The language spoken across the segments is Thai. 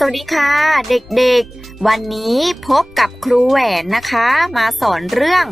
สวัสดีค่ะเด็กๆ วันนี้พบกับครูแหวนนะคะ มาสอนเรื่อง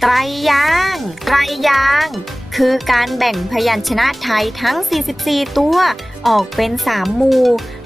ไตรยางไตรยางค์คือการแบ่งพยัญชนะไทยทั้ง 44 ตัว ออกเป็น 3 หมู่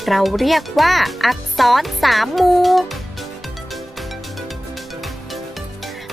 เราเรียกว่าอักษร 3 หมู่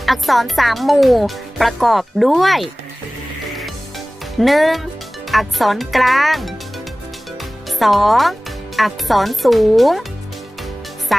อักษร 3 หมู่ ประกอบด้วย 1. อักษรกลาง 2. อักษรสูง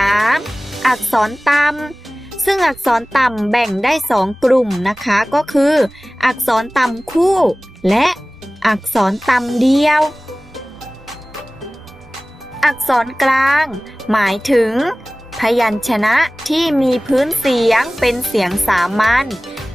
3. อักษรต่ำซึ่งอักษรต่ำแบ่งได้สองกลุ่มนะคะ ก็คือ อักษรต่ำคู่ และอักษรต่ำเดียว อักษรกลาง หมายถึง พยัญชนะที่มีพื้นเสียงเป็นเสียงสามัญ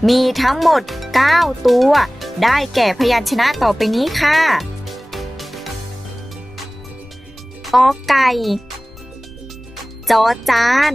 มีทั้งหมด 9 ตัว ได้แก่พยัญชนะต่อไปนี้ค่ะ กอไก่ จอจาน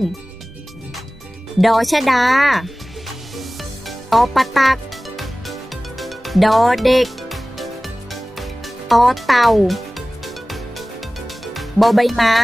ดอชดาอปตัก ดอเด็กอเต่าบอใบไม้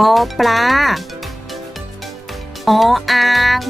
อปลาออ่าง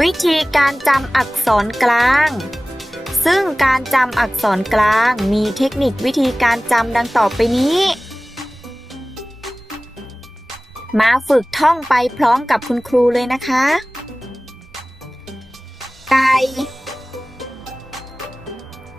วิธีการจำอักษรกลาง ซึ่งการจำอักษรกลางมีเทคนิควิธีการจำดังต่อไปนี้ มาฝึกท่องไปพร้อมกับคุณครูเลยนะคะ ไก่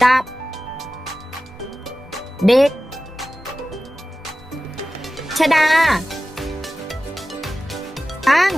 ดับ เด็ก ชดา ตั้ง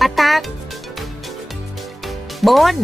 ปะตัก บน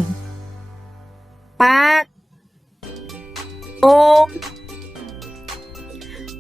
ปากโอง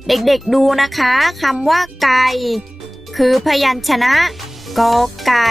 เด็กๆดูนะคะคำว่าไก่ คือพยัญชนะกอไก่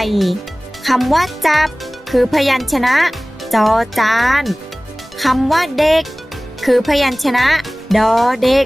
คำว่าจับ คือพยัญชนะจอจานคำว่าเด็ก คือพยัญชนะ ดอเด็ก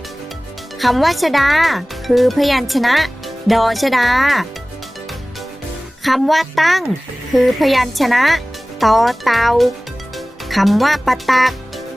คำว่าชดา คือพยัญชนะ ดอชดาคำว่าตั้ง คือพยัญชนะ ตอเตา คำว่าปะตัก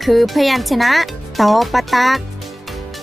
คือพยัญชนะตอปะตัก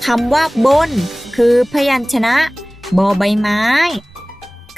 คำว่าบน คือพยัญชนะบอใบไม้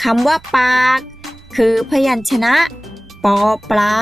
คำว่าปาก คือพยัญชนะปอปลา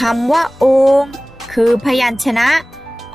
คำว่าโองคือพยัญชนะ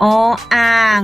ออ่าง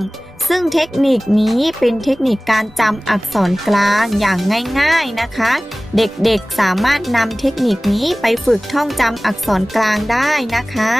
ซึ่งเทคนิคนี้เป็นเทคนิคการจำอักษรกลางอย่างง่ายๆนะคะ เด็กๆสามารถนำเทคนิคนี้ไปฝึกท่องจำอักษรกลางได้นะคะ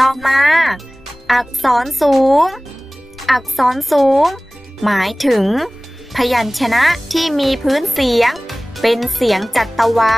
ต่อมา อักษรสูง อักษรสูง หมายถึง พยัญชนะที่มีพื้นเสียง เป็นเสียงจัตวา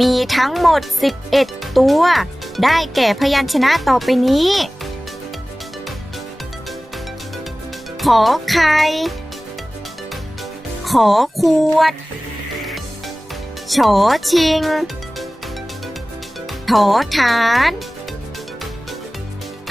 มีทั้งหมด 11 ตัว ได้แก่พยัญชนะต่อไปนี้ ขอไข่ขอขวด ฉอชิง ถอฐาน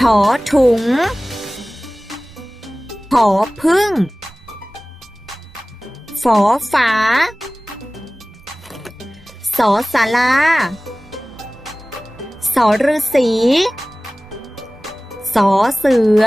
ถอถุงถอพึ่ง ฝอฝา สอสาราสอฤษีสอเสือ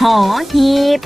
หอหีบ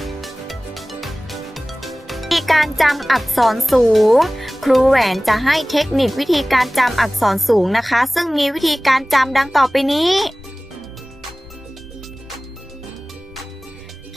วิธีการจำอักษรสูง ครูแหวนจะให้เทคนิควิธีการจำอักษรสูงนะคะ ซึ่งมีวิธีการจำดังต่อไปนี้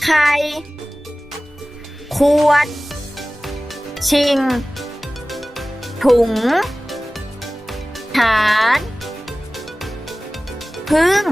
ไข่ขวด ชิง ถุง ฐาน พึ่ง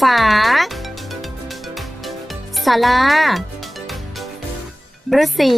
ฝาสาราฤาษี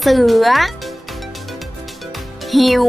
เสือ หิว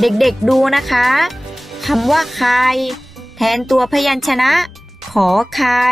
เด็กๆดูนะคะคำว่าใคร แทนตัวพยัญชนะ ขอไข่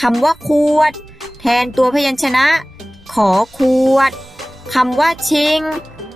คำว่าขวด แทนตัวพยัญชนะ ขอขวดคำว่าชิง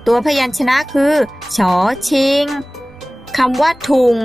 ตัวพยัญชนะคือชอชิงคำว่าถุง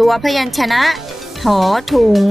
ตัวพยัญชนะ ถอถุง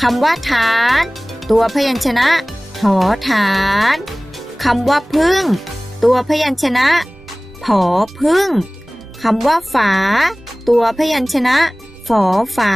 คำว่าฐาน ตัวพยัญชนะ ถอฐานคำว่าพึ่ง ตัวพยัญชนะ ผอพึ่งคำว่าฝา ตัวพยัญชนะ ฝอฝา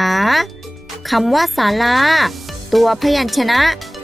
คำว่าศาลา ตัวพยัญชนะ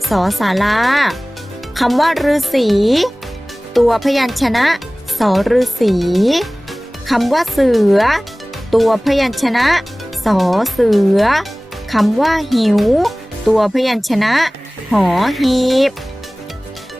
สอศาลาคำว่าฤาษีตัวพยัญชนะสอฤาษีคำว่าเสือ ตัวพยัญชนะสอเสือคำว่าหิว ตัวพยัญชนะ หอหีบ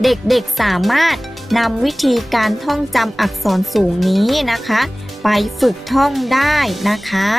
เด็กๆสามารถนำวิธีการท่องจำอักษรสูงนี้นะคะ ไปฝึกท่องได้นะคะ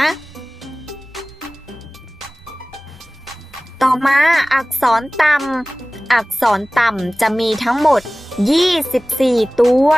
ต่อมาอักษรต่ำอักษรต่ำจะมีทั้งหมด 24 ตัว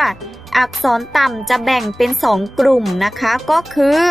อักษรต่ำจะแบ่งเป็น 2 กลุ่มนะคะก็คือ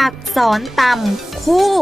อักษรต่ำคู่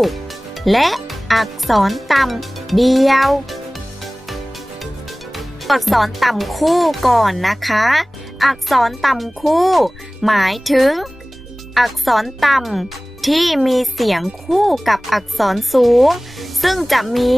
และอักษรต่ำเดียว อักษรต่ำคู่ก่อนนะคะ อักษรต่ำคู่ หมายถึง อักษรต่ำที่มีเสียงคู่กับอักษรสูง ซึ่งจะมี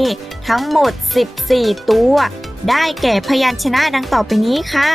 ทั้งหมด 14 ตัว ได้แก่พยัญชนะดังต่อไปนี้ค่ะ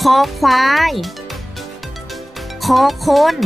คอควาย คอคน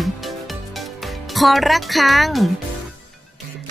คอระฆัง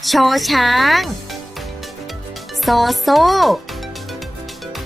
ชอช้าง ซอโซ่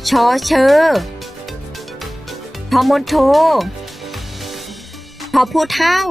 ชอเชอพอมนโทพอผู้เท่า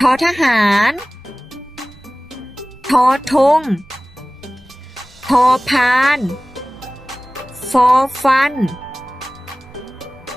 ทอทหาร อทง พอพาน ฟอฟัน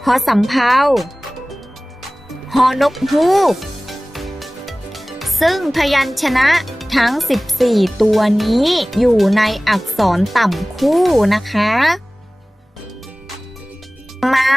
พอสำเภาฮอนกฮูก ซึ่งพยัญชนะทั้ง 14 ตัวนี้อยู่ในอักษรต่ำคู่นะคะ มา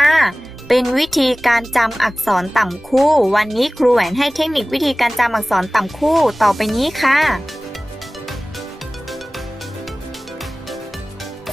เป็นวิธีการจำอักษรต่ำคู่ วันนี้ครูแหวนให้เทคนิควิธีการจำอักษรต่ำคู่ต่อไปนี้ค่ะ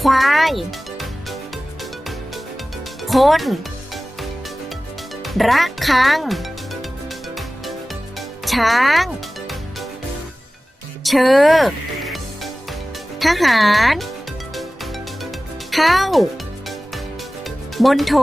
ควาย คน ระคัง ช้าง เชอ ทหารเท่ามนโท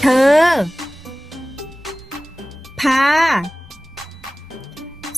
เธอ พา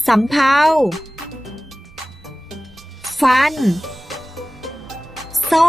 สำเภา ฟัน โซ่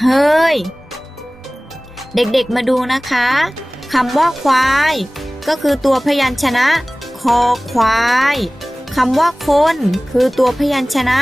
เฮ้ย เด็กๆมาดูนะคะคำว่าควาย ก็คือตัวพยัญชนะ คอควายคำว่าคนคือตัวพยัญชนะ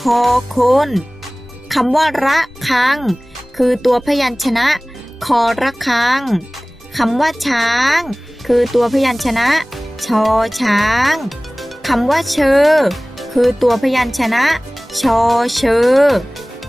คอคนคำว่าระคัง คือตัวพยัญชนะ คอระคังคำว่าช้าง คือตัวพยัญชนะ ชอช้างคำว่าเชอ คือตัวพยัญชนะ ชอเชอ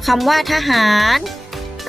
คำว่าทหาร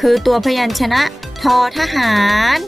คือตัวพยัญชนะทอทหาร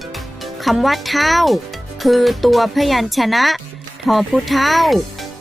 คำว่าเท่า คือตัวพยัญชนะทอผู้เท่า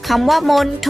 คำว่ามนโท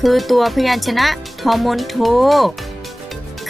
คือตัวพยัญชนะทอมนโท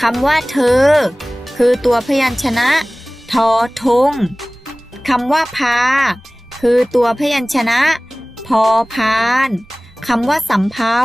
คำว่าเธอ คือตัวพยัญชนะทอทงคำว่าพา คือตัวพยัญชนะ พอพานคำว่าสำเภา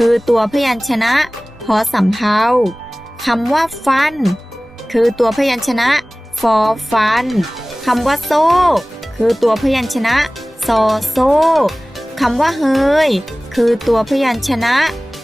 คือตัวพยัญชนะพอสำเภาคำว่าฟัน คือตัวพยัญชนะฟอฟันคำว่าโซ่ คือตัวพยัญชนะซอโซ่คำว่าเฮย คือตัวพยัญชนะ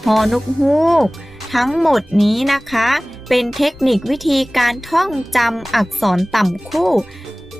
ฮอนุกฮูก ทั้งหมดนี้นะคะ เป็นเทคนิควิธีการท่องจำอักษรต่ำคู่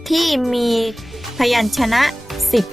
ที่มีพยัญชนะ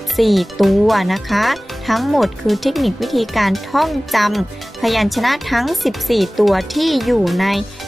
14 ตัวนะคะ ทั้งหมดคือเทคนิควิธีการท่องจำพยัญชนะทั้ง 14 ตัวที่อยู่ใน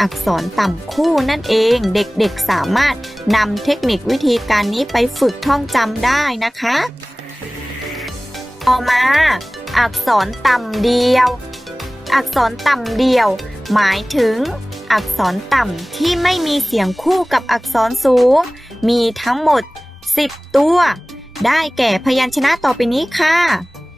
อักษรต่ำคู่นั่นเอง เด็กๆสามารถนำเทคนิควิธีการนี้ไปฝึกท่องจำได้นะคะ ต่อมา อักษรต่ำเดียว อักษรต่ำเดียว หมายถึงอักษรต่ำที่ไม่มีเสียงคู่กับอักษรสูง มีทั้งหมด 10 ตัว ได้แก่พยัญชนะต่อไปนี้ค่ะ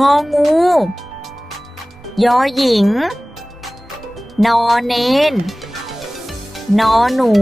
งองู ยอหญิง นอเนน นอหนู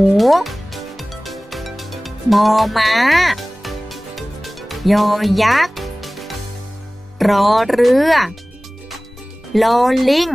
มอม้า ยอยักษ์ รอเรือ ลอลิง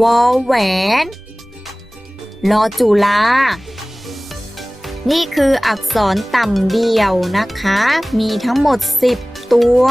วอแหวน ลอจุลา นี่คืออักษรต่ำเดียวนะคะ มีทั้งหมด 10 ตัว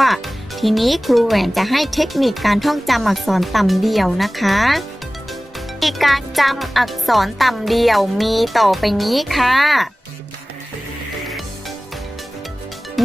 ทีนี้ครูแหวนจะให้เทคนิคการท่องจำอักษรต่ำเดียวนะคะีการจำอักษรต่ำเดียวมีต่อไปนี้ค่ะ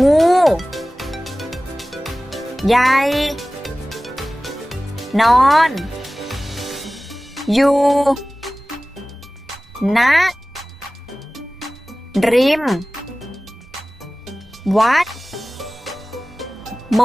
งูใหญ่นอน อยู่ณ ริม วัด โม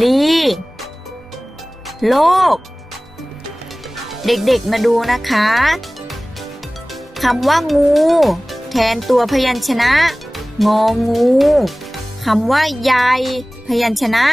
ลี โลก เด็กๆมาดูนะคะคำว่างู แทนตัวพยัญชนะ งองูคำว่าใยพยัญชนะ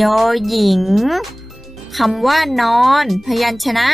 ยอหญิงคำว่านอน พยัญชนะ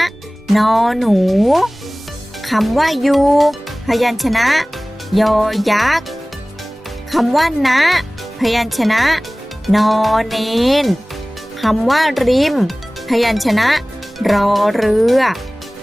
นอหนูคำว่ายู พยัญชนะ ยอยักษ์คำว่านะ พยัญชนะ นอเนนคำว่าริม พยัญชนะ รอเรือ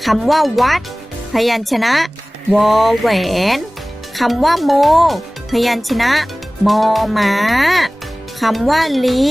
คำว่าวัด พยัญชนะ วอแหวนคำว่าโม พยัญชนะ มอม้าคำว่าลี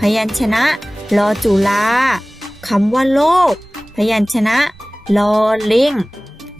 พยัญชนะ ลอจุลาคำว่าโลก พยัญชนะ ลอลิง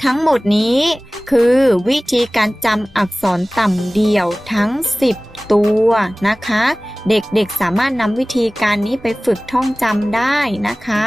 ทั้งหมดนี้ คือ วิธีการจำอักษรต่ำเดี่ยวทั้ง 10 ตัวนะคะ เด็กๆสามารถนำวิธีการนี้ไปฝึกท่องจำได้นะคะ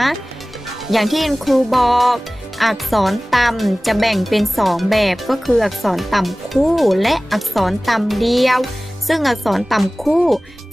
อย่างที่คุณครูบอกอักษรต่ำจะแบ่งเป็น 2 แบบก็คืออักษรต่ำคู่และอักษรต่ำเดียว ซึ่งอักษรต่ำคู่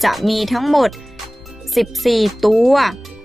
จะมีทั้งหมด 14 ตัว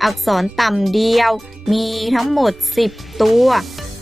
อักษรต่ำเดียวมีทั้งหมด 10 ตัว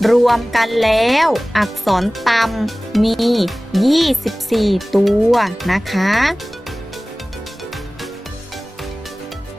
รวมกันแล้ว อักษรต่ำมี 24 ตัวนะคะ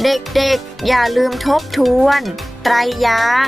เด็กๆ อย่าลืมทบทวน ไตรยาง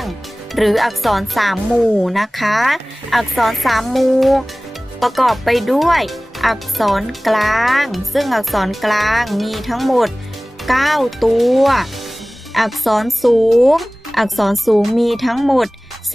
หรืออักษรสามหมู่นะคะ อักษรสามหมู่ ประกอบไปด้วย อักษรกลาง ซึ่งอักษรกลางมีทั้งหมด 9 ตัว อักษรสูง อักษรสูงมีทั้งหมด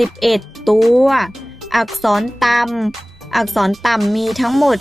11 ตัว อักษรต่ำอักษรต่ำมีทั้งหมด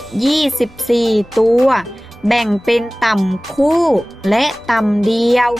24 ตัว แบ่งเป็นต่ำคู่และต่ำเดียว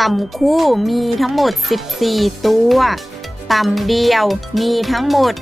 ต่ำคู่มีทั้งหมด 14 ตัว ต่ำเดียวมีทั้งหมด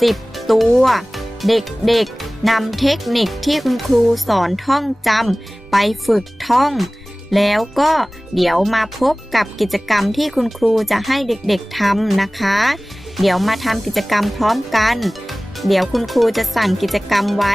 10 ตัว เด็กๆนำเทคนิคที่คุณครูสอนท่องจำไปฝึกท่องแล้วก็เดี๋ยวมาพบกับกิจกรรมที่คุณครูจะให้เด็กๆทำนะคะ เดี๋ยวมาทำกิจกรรมพร้อมกัน เดี๋ยวคุณครูจะสั่งกิจกรรมไว้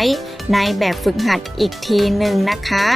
ในแบบฝึกหัดอีกทีหนึ่งนะคะ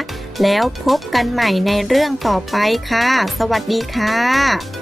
แล้วพบกันใหม่ในเรื่องต่อไปค่ะ สวัสดีค่ะ